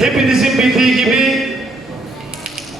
hepinizin bildiği gibi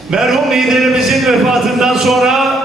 merhum liderimizin vefatından sonra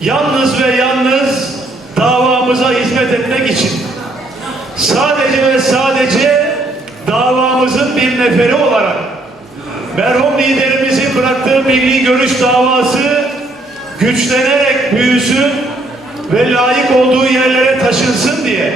yalnız ve yalnız davamıza hizmet etmek için sadece ve sadece davamızın bir neferi olarak merhum liderimizin bıraktığı milli görüş davası güçlenerek büyüsün ve layık olduğu yerlere taşınsın diye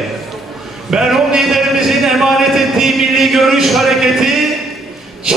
merhum liderimizin emanet ettiği milli görüş hareketi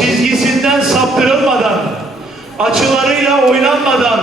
çizgisinden saptırılmadan, açılarıyla oynanmadan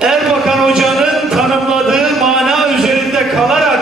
Erbakan Hoca'nın tanımladığı mana üzerinde kalarak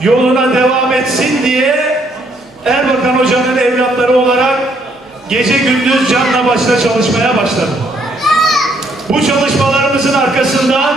yoluna devam etsin diye Erbakan Hoca'nın evlatları olarak gece gündüz canla başla çalışmaya başladı. Bu çalışmalarımızın arkasından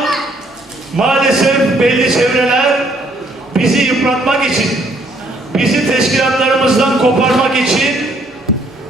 maalesef belli çevreler bizi yıpratmak için, bizi teşkilatlarımızdan koparmak için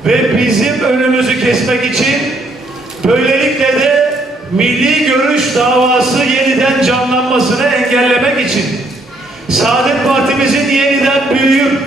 ve bizim önümüzü kesmek için böylelikle de milli görüş davası yeniden canlanmasını engellemek için Saadet Partimizin yeniden büyüyüp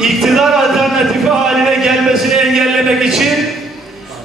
iktidar alternatifi haline gelmesini engellemek için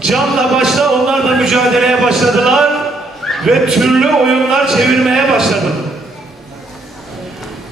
canla başla onlar da mücadeleye başladılar ve türlü oyunlar çevirmeye başladı.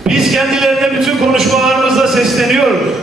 Biz kendilerine bütün konuşmalarımızda sesleniyoruz.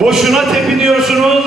Boşuna tepiniyorsunuz,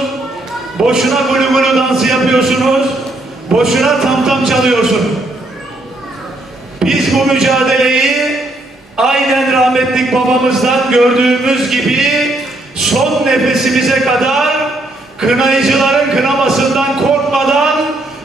boşuna gulu gulu dansı yapıyorsunuz, boşuna tam tam çalıyorsunuz. Biz bu mücadeleyi aynen rahmetlik babamızdan gördüğümüz gibi son nefesimize kadar kınayıcıların kınamasından korkmadan,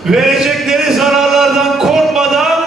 verecekleri zararlardan korkmadan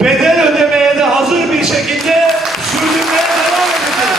bedel ödemeye de hazır bir şekilde sürdürmeye devam edeceğiz.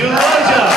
Yıllarca,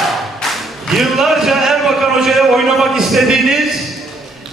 yıllarca Erbakan Hoca'ya oynamak istediğiniz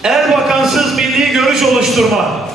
Erbakansız milli görüş oluşturma,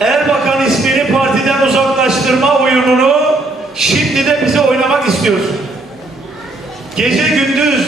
Erbakan ismini partiden uzaklaştırma oyununu şimdi de bize oynamak istiyorsun. Gece gündüz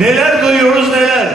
neler duyuyoruz neler.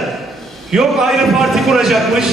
Yok ayrı parti kuracakmış,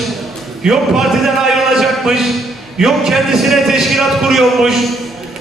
yok partiden ayrılacakmış, yok kendisine teşkilat kuruyormuş,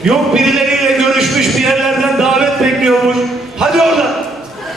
yok birileriyle görüşmüş bir yerlerden davet bekliyormuş. Hadi oradan,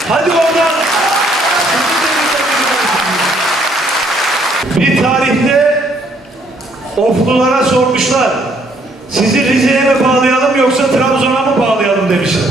hadi oradan. Bir tarihte Oflulara sormuşlar. Sizi Rize'ye mi bağlayalım yoksa Trabzon'a mı bağlayalım demişler.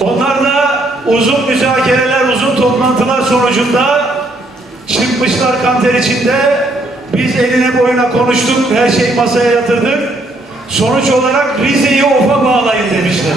Onlar da uzun müzakereler, uzun toplantılar sonucunda çıkmışlar kanter içinde. Biz eline boyuna konuştuk, her şeyi masaya yatırdık. Sonuç olarak Rize'yi Of'a bağlayın demişler.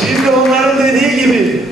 Şimdi onların dediği gibi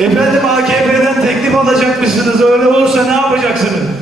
efendim AKP'den teklif alacakmışsınız öyle olursa ne yapacaksınız?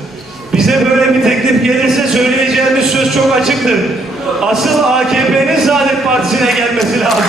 Bize böyle bir teklif gelirse söyleyeceğimiz söz çok açıktır. Asıl AKP'nin Saadet Partisi'ne gelmesi lazım.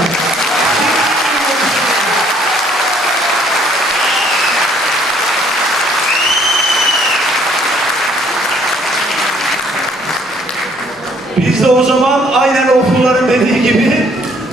Biz de o zaman aynen Ofluların dediği gibi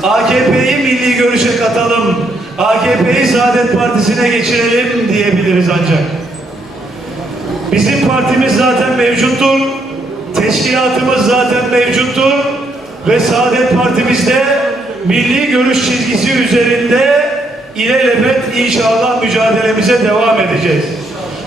AKP'yi milli görüşe katalım, AKP'yi Saadet Partisi'ne geçirelim diyebiliriz ancak. Bizim partimiz zaten mevcuttur, teşkilatımız zaten mevcuttur ve Saadet Partimizde milli görüş çizgisi üzerinde ilelebet inşallah mücadelemize devam edeceğiz.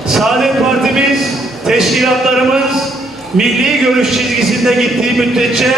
Saadet Partimiz, teşkilatlarımız milli görüş çizgisinde gittiği müddetçe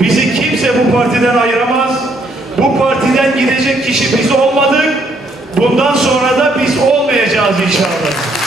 bizi kimse bu partiden ayıramaz. Bu partiden gidecek kişi biz olmadık. Bundan sonra da biz olmayacağız inşallah.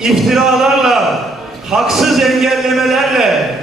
İftiralarla, haksız engellemelerle,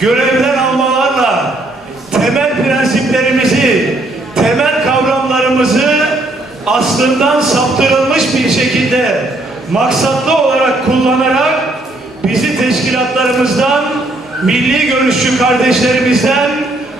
görevden almalarla temel prensiplerimizi, temel kavramlarımızı aslından saptırılmış bir şekilde maksatlı olarak kullanarak bizi teşkilatlarımızdan, milli görüşçü kardeşlerimizden,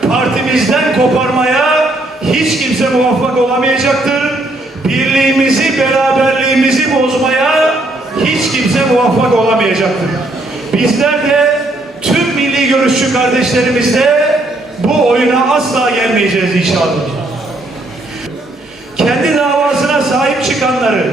partimizden koparmaya hiç kimse muvaffak olamayacaktır. Birliğimizi, beraberliğimizi bozmaya kimse muvaffak olamayacaktır. Bizler de tüm milli görüş görüşçü kardeşlerimizle bu oyuna asla gelmeyeceğiz inşallah. Kendi davasına sahip çıkanları,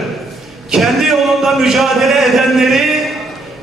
kendi yolunda mücadele edenleri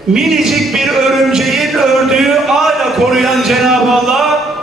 minicik bir örümceğin ördüğü ağla koruyan Cenab-ı Allah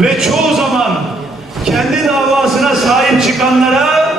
ve çoğu zaman kendi davasına sahip çıkanlara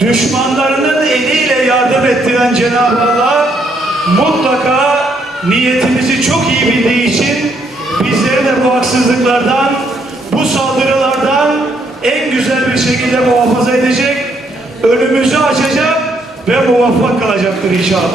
düşmanlarının eliyle yardım ettiren Cenab-ı Allah mutlaka niyetimizi çok iyi bildiği için bizleri de bu haksızlıklardan, bu saldırılardan en güzel bir şekilde muhafaza edecek, önümüzü açacak ve muvaffak kılacaktır inşallah.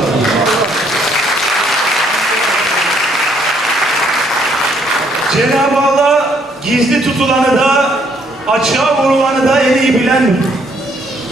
Cenab-ı Allah gizli tutulanı da açığa vurulanı da en iyi bilendir.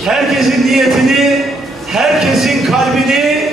Herkesin niyetini, herkesin kalbini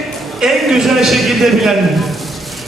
en güzel şekilde bilendir.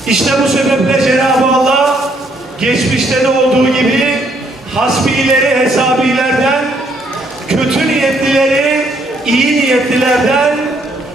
İşte bu sebeple Cenab-ı Allah geçmişte de olduğu gibi hasbileri hesabilerden, kötü niyetlileri iyi niyetlilerden,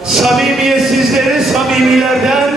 samimiyetsizleri samimilerden,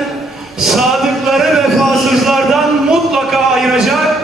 sadıkları vefasızlardan mutlaka ayıracak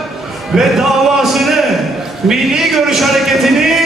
ve davasını, milli görüş hareketini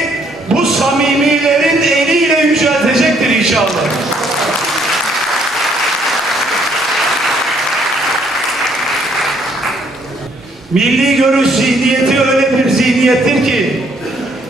bu samimilerin eliyle yüceltecektir inşallah. Milli görüş zihniyeti öyle bir zihniyettir ki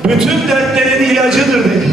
bütün dertlerin ilacıdır dedi.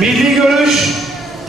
Milli görüş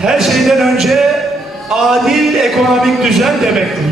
her şeyden önce adil ekonomik düzen demektir.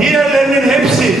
Diğerlerinin hepsi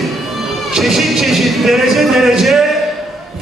çeşit çeşit derece derece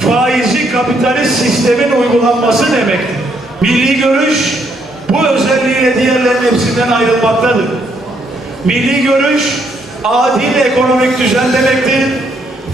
faizci kapitalist sistemin uygulanması demektir. Milli görüş bu özelliğiyle diğerlerinin hepsinden ayrılmaktadır. Milli görüş adil ekonomik düzen demektir.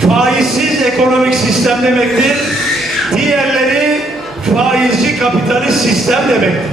Faizsiz ekonomik sistem demektir. Diğerleri faizci kapitalist sistem demektir.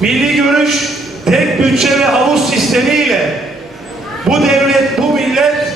Milli görüş tek bütçe ve havuz sistemiyle bu devlet, bu millet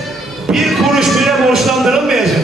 bir kuruş bile borçlandırılmayacak.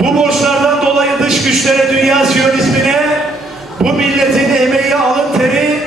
Bu borçlardan dolayı dış güçlere, dünya siyonizmine bu milletin emeği, alın teri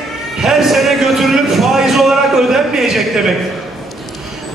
her sene götürülüp faiz olarak ödenmeyecek demektir.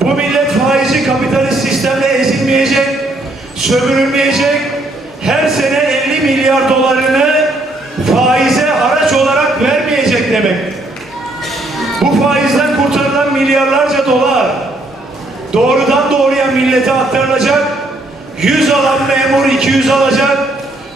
Bu millet faizci kapitalist sistemle ezilmeyecek, sömürülmeyecek, her sene 50 milyar dolarını faize haraç olarak vermeyecek demek. Bu faizden kurtarılan milyarlarca dolar doğrudan doğruya millete aktarılacak. 100 alan memur 200 alacak,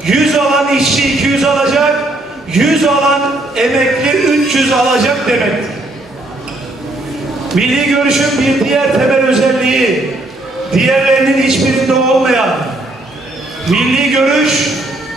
100 alan işçi 200 alacak, 100 alan emekli 300 alacak demektir. Milli görüşün bir diğer temel özelliği, diğerlerinin hiçbirinde olmayan, milli görüş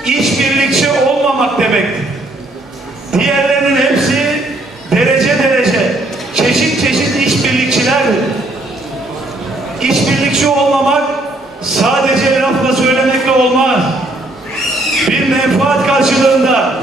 işbirlikçi olmamak demektir. Diğerlerinin hepsi derece derece, çeşit çeşit işbirlikçilerdir. İşbirlikçi olmamak sadece lafla söylemekle olmaz. Bir menfaat karşılığında,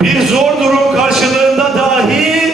bir zor durum karşılığında dahi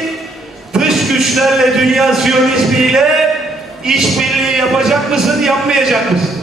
dış güçlerle, dünya siyonizmiyle işbirliği yapacak mısın, yapmayacak mısın?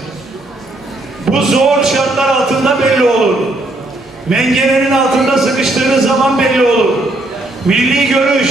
Bu zor şartlar altında belli olur. Mengenenin altında sıkıştığınız zaman belli olur. Milli görüş,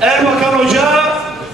Erbakan Hoca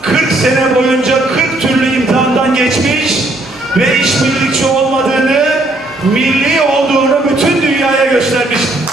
40 sene boyunca 40 türlü imtihandan geçmiş ve işbirlikçi olmadığını, milli olduğunu bütün dünyaya göstermiştir.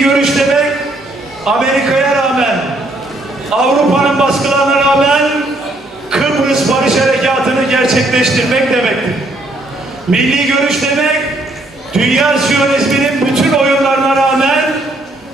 Görüş demek Amerika'ya rağmen, Avrupa'nın baskılarına rağmen Kıbrıs Barış Harekatı'nı gerçekleştirmek demektir. Milli görüş demek dünya siyonizminin bütün oyunlarına rağmen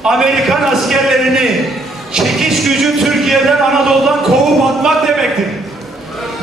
Amerikan askerlerini çekiş gücü Türkiye'den Anadolu'dan kovup atmak demektir.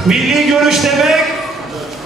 Milli görüş demek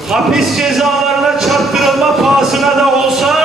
hapis cezalarına çarptırılma pahasına da olsa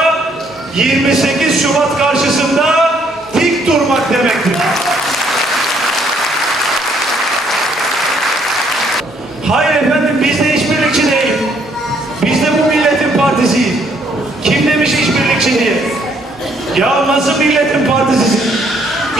28 Şubat karşısında dik durmak demektir. Hayır efendim biz de işbirlikçi değil. Biz de bu milletin partisiyiz. Kim demiş işbirlikçi diye? Ya nasıl milletin partisisin?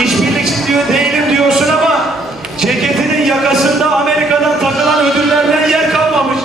İşbirlikçi diyor değilim diyorsun ama ceketinin yakasında Amerika'dan takılan ödüllerden yer kalmamış.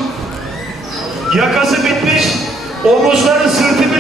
Yakası bitmiş, omuzları sırtı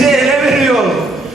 sizi ele veriyor.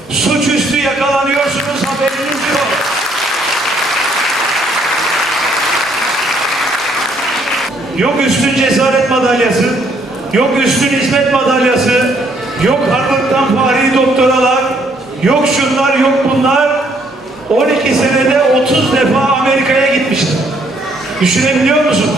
Suçüstü yakalanıyorsunuz haberiniz yok. Yok üstün cesaret madalyası, yok üstün hizmet madalyası, yok Harvard'dan fari doktoralar, yok şunlar yok bunlar. 12 senede 30 defa Amerika'ya gitmiştim. Düşünebiliyor musun?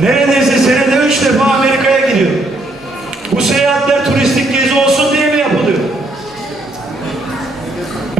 Neredeyse senede 3 defa Amerika'ya gidiyor. Bu seyahatler turistik gezi olsun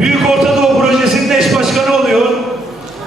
Büyük Orta Doğu Projesi'nin eş başkanı oluyor.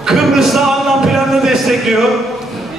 Kıbrıs'ta anlam planını destekliyor.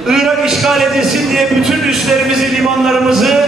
Irak işgal edilsin diye bütün üslerimizi, limanlarımızı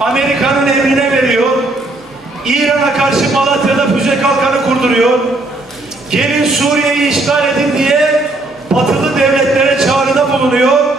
Amerika'nın emrine veriyor. İran'a karşı Malatya'da füze kalkanı kurduruyor. Gelin Suriye'yi işgal edin diye batılı devletlere çağrıda bulunuyor.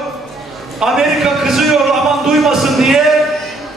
Amerika kızıyor aman duymasın diye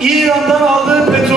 İran'dan aldığı petrolün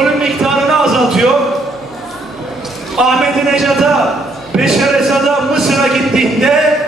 Ahmet'inecat'a, Beşer Esad'a Mısır'a gittiğinde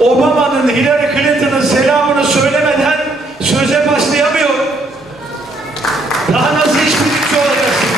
Obama'nın Hillary Clinton'ın selamını söylemeden söze başlayamıyor. Daha nasıl işbirlikçi olacaksın?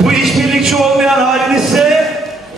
Bu işbirlikçi olmayan halinizse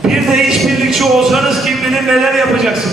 bir de işbirlikçi olsanız kim bilir neler yapacaksın.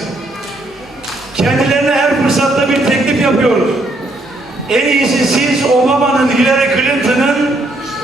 Kendilerine her fırsatta bir teklif yapıyoruz. En iyisi siz Obama'nın Hillary Clinton'ın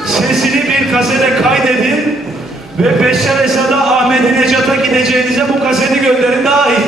sesini bir kasete kaydedin ve Beşar Esad'a Ahmet'inecat'a gideceğinize bu kaseti gönderin daha iyi.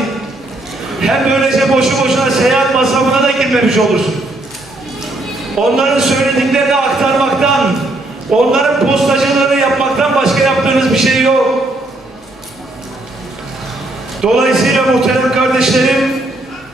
Hem böylece boşu boşuna seyahat masrafına da girmemiş olursun. Onların söylediklerini aktarmaktan, onların postacılığını yapmaktan başka yaptığınız bir şey yok. Dolayısıyla muhterem kardeşlerim,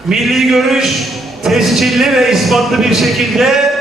milli görüş tescilli ve ispatlı bir şekilde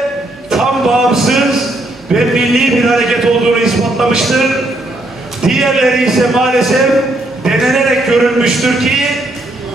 tam bağımsız ve milli bir hareket olduğunu ispatlamıştır. Diğerleri ise maalesef denenerek görülmüştür ki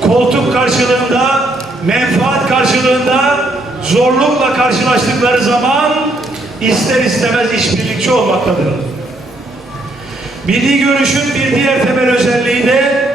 koltuk karşılığında, menfaat karşılığında zorlukla karşılaştıkları zaman ister istemez işbirlikçi olmaktadır. Milli görüşün bir diğer temel özelliği de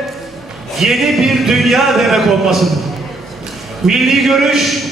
yeni bir dünya demek olmasıdır. Milli görüş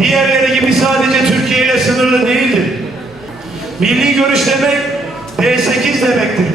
diğerleri gibi sadece Türkiye ile sınırlı değildir. Milli görüş demek D8 demektir.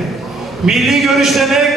Milli görüş demek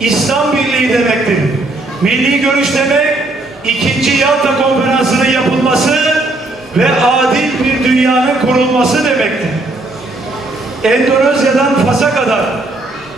İslam Birliği demektir. Milli görüş demek ikinci Yalta Konferansı'nın yapılması ve adil bir dünyanın kurulması demektir. Endonezya'dan Fas'a kadar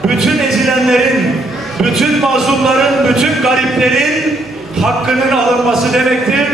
bütün ezilenlerin, bütün mazlumların, bütün gariplerin hakkının alınması demektir.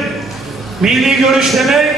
Milli görüş demek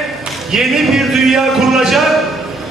yeni bir dünya kurulacak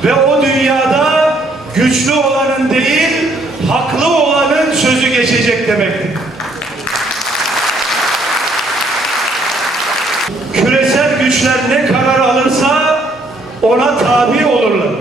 ve o dünyada güçlü olanın değil, haklı olanın sözü geçecek demektir. Küresel güçler ne karar alırsa ona tabi olurlar.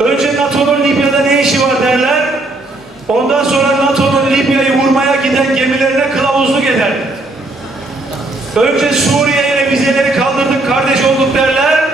Önce NATO'nun Libya'da ne işi var derler. Ondan sonra NATO'nun Libya'yı vurmaya giden gemilerine kılavuzluk eder. Önce Suriye ile vizeleri kaldırdık, kardeş olduk derler.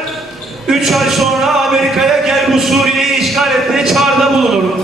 Üç ay sonra Amerika'ya gel bu Suriye'yi işgal etmeye çağrıda bulunur.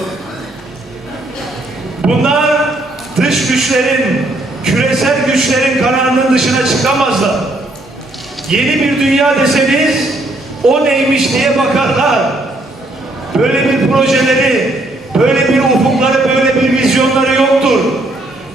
Bunlar dış güçlerin, küresel güçlerin kararının dışına çıkamazlar. Yeni bir dünya deseniz o neymiş diye bakarlar. Böyle bir projeleri, böyle bir ufukları, böyle bir vizyonları yoktur.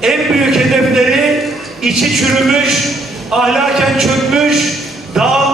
En büyük hedefleri içi çürümüş, ahlaken çökmüş, dağılmaya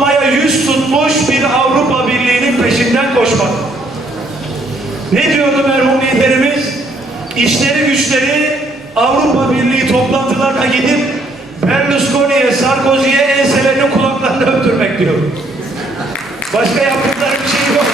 Ne diyordu merhum liderimiz? İşleri güçleri Avrupa Birliği toplantılarına gidip Berlusconi'ye, Sarkozy'ye enselerini kulaklarını öptürmek diyor. Başka yaptıkları bir şey yok.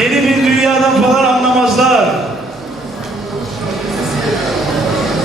Yeni bir dünyadan falan anlamazlar.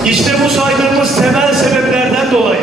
İşte bu saydığımız temel sebeplerden dolayı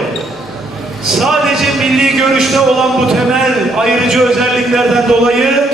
sadece milli görüşte olan bu temel ayrıcı özelliklerden dolayı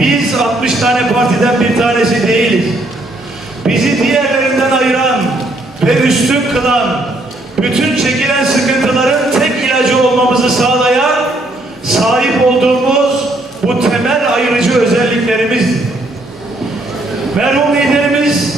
biz 60 tane partiden bir tanesi değiliz. Bizi diğerlerinden ayıran ve üstün kılan bütün çekilen sıkıntıların tek ilacı olmamızı sağlayan sahip olduğumuz bu temel ayrıcı özelliklerimizdir. Merhum liderimiz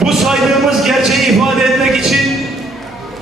bu saydığımız gerçeği ifade etmek için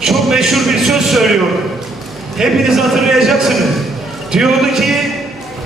çok meşhur bir söz söylüyor. Hepiniz hatırlayacaksınız. Diyordu ki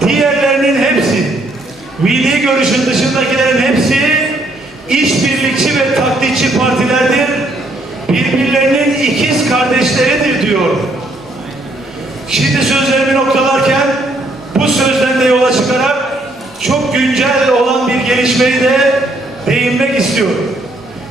diğerlerinin hepsi, milli görüşün dışındakilerin hepsi işbirlikçi ve taklitçi partilerdir. Birbirlerinin ikiz kardeşleridir diyor. Şimdi sözlerimi noktalarken bu sözden de yola çıkarak çok güncel olan bir gelişmeyi de değinmek istiyorum.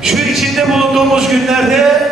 Şu içinde bulunduğumuz günlerde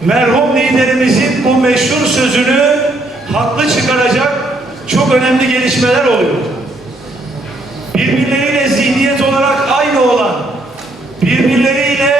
merhum liderimizin bu meşhur sözünü haklı çıkaracak çok önemli gelişmeler oluyor. Birbirleriyle zihniyet olarak aynı olan, birbirleriyle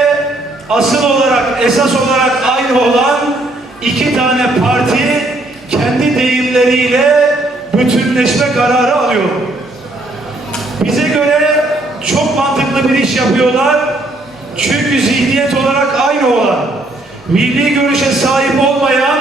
asıl olarak, esas olarak aynı olan iki tane parti kendi deyimleriyle bütünleşme kararı alıyor. Bize göre çok mantıklı bir iş yapıyorlar. Çünkü zihniyet olarak aynı olan, milli görüşe sahip olmayan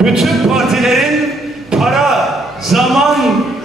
bütün partilerin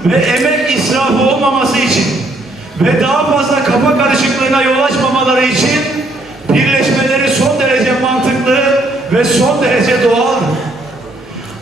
ve emek israfı olmaması için ve daha fazla kafa karışıklığına yol açmamaları için birleşmeleri son derece mantıklı ve son derece doğal.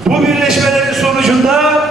Bu birleşmelerin sonucunda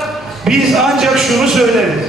biz ancak şunu söyleriz.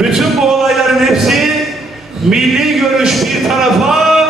Bütün bu olayların hepsi milli görüş bir tarafa,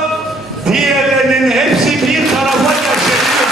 diğerlerinin hepsi bir tarafa gerçekleşiyor.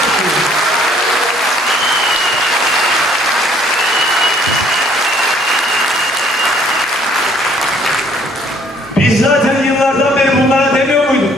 Biz zaten yıllardan beri bunlara demiyor muyduk?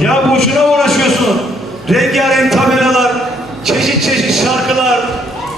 Ya boşuna uğraşıyorsun. Rengarenk tabelalar, çeşit çeşit şarkılar,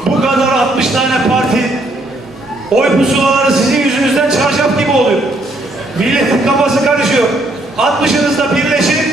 bu kadar 60 tane parti. Oy pusulaları sizin yüzünüzden çarşaf gibi oluyor. Milletin kafası karışıyor. 60'ınızda birleşin,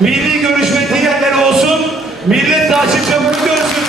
milli görüş ve diğerleri olsun, millet de açıkça bunu görsün.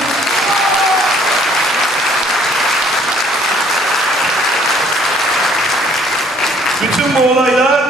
Bütün bu olaylar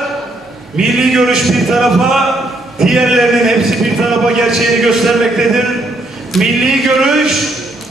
milli görüş bir tarafa, diğerlerinin hepsi bir tarafa gerçeğini göstermektedir. Milli görüş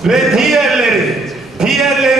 ve diğerleri, diğerleri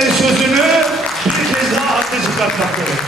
sözünü bir kez daha çıkartmaktadır.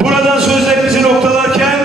Buradan sözlerimizi noktalarken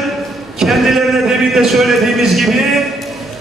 kendilerine demin de söylediğimiz gibi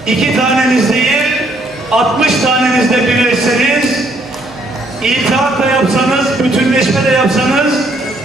iki taneniz değil 60 taneniz de birleşseniz İltihak da yapsanız, bütünleşme de yapsanız,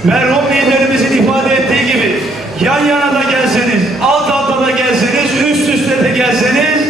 merhum liderimizin ifade ettiği gibi yan yana da gelseniz, alt alta da gelseniz, üst üste de gelseniz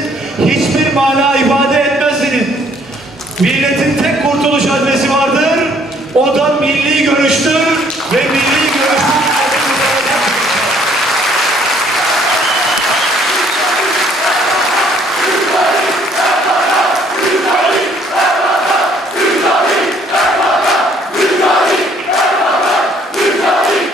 hiçbir mana ifade etmezsiniz. Milletin tek kurtuluş adresi vardır, o da milli görüştür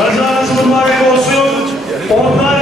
Kazanız mübarek olsun. Onlar.